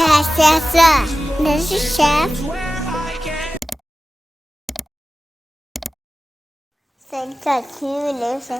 Chef, chef, chef. This is chef. เสร็จจากที่วิเลส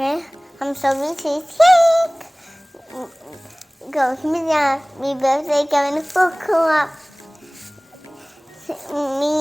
นะทำสวิตช์เค้กก็ไม่อยากมีเบอร์เดย์กันในครอบครัวมี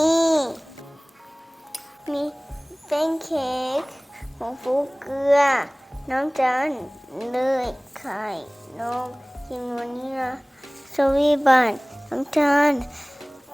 มีเป็นเค้กของฟูเกลือ น้ำจันเนยไข่นมกินวานิลา สวีบันน้ำตาล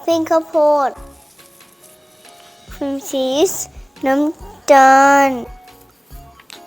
เป็นข้าวโพดครีมชีสน้ำตาล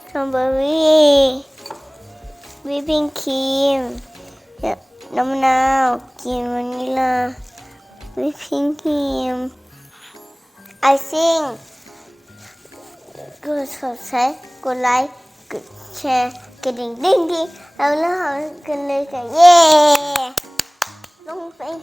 สตรอเบอรี่วิปปิ้งครีมน้ำมะนาวกินวานิลาวิปปิ้งครีมไอซิ่งกด subscribe กดไลค์กดแชร์กระดิ่งดิ้งดิ้งเอาแล้วเอากันเลยค่ะเย้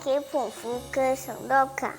เป็นเค้กผงฟูเกอร์สองรอบค่ะ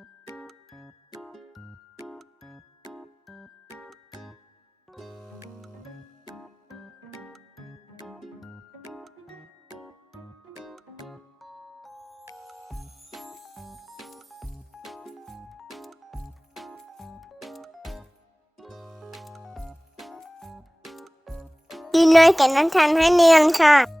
ดีเนยแก่น้ำทันให้เนียนค่ะ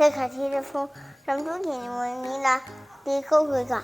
เสื้อขาที่จะฟูทำทุกอย่างในวันนี้ละดีก็คือค่ะ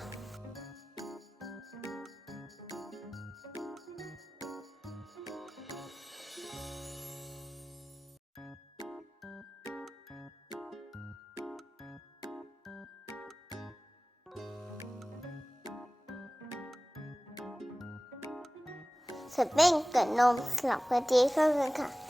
ใส่แป้งกับนมสลับกะทิเข้ากันค่ะ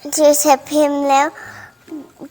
ที่เสร็จพิมพ์แล้ว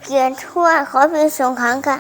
เกลือนทั่วขอเพียงสองครั้งค่ะ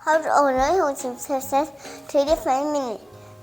เขาจะโอนเลยหกสิบเซนเซนทีได้ไฟมินิ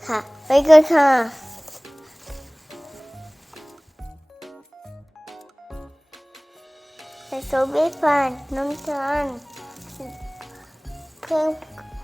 ค่ะ ไปกันค่ะใส่โซเบียฟันน้ำตาล เพียง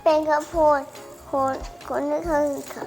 เป็นข้าวโพดคนคนนึกเขาค่ะ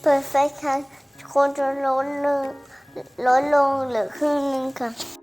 เปิดไฟค่ะคนจะลดลงลดลงเหลือครึ่งหนึงค่ะ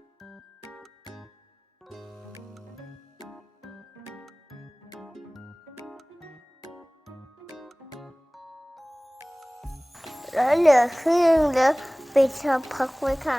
แล้วเหลือครึ่งแล้วปิดทับพักไว้ค่ะ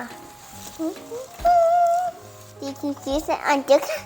ดีจริงๆใส่อ่านเจอค่ะ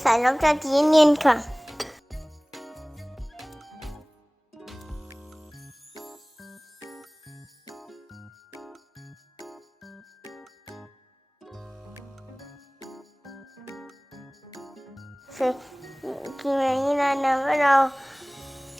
ใส่น้ำตาลจีนเนียนค่ะ ใส่กินแบบนี้นนะว่าเรา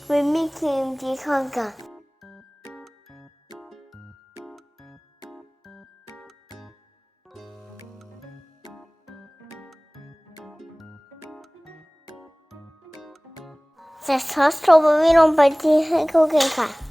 ไม่มีครีมที่เข้างกันใส่ซอสสตรอเบอรี่ลงไปที่ให้เข้ากินค่ะ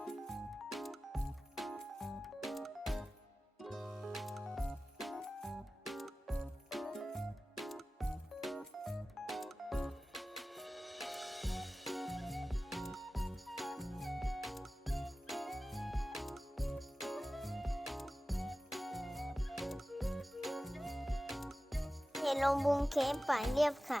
เห็นลงบุงเค้กป่าเรียบค่ะ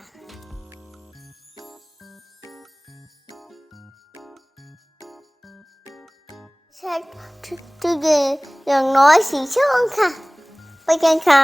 ใช่ทุกเย็นอย่างน้อยสี่ชั่วโมงค่ะ ไปกันค่ะ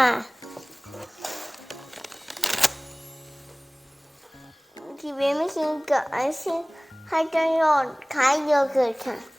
ทีเบไม่กินกับไอซิ่งให้จังยอดขายโยเกิร์ตค่ะ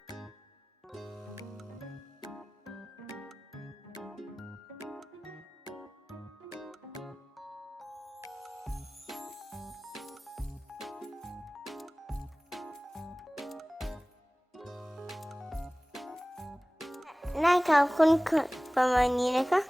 ได้ค่ะคุณค่ะประมาณนี้นะคะ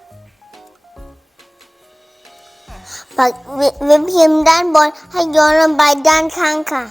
ปักเว็บเว็บพิมพ์ด้านบนให้ย้อนลงไปด้านข้างค่ะ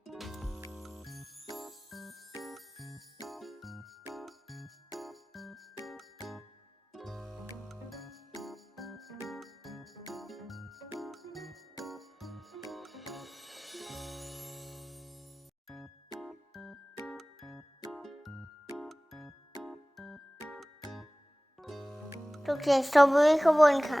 ทุกเขียนสตรอเบอรี่ข้างบนค่ะ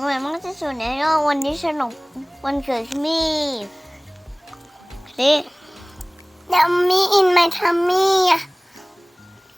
เหมือนมันจะสุดในโลกวันนี้สนุกวันเกิดมี่สิยัมมี่อินไมาทัมมี่อะ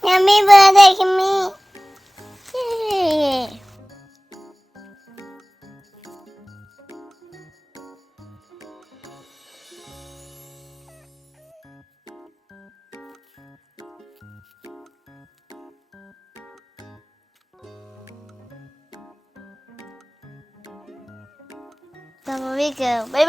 ยัมมี่เบอร์เดย์กิมมี่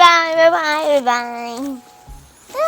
บายบ๊ายบายอื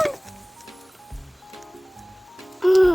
ม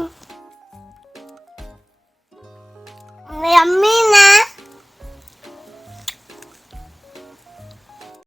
Yummy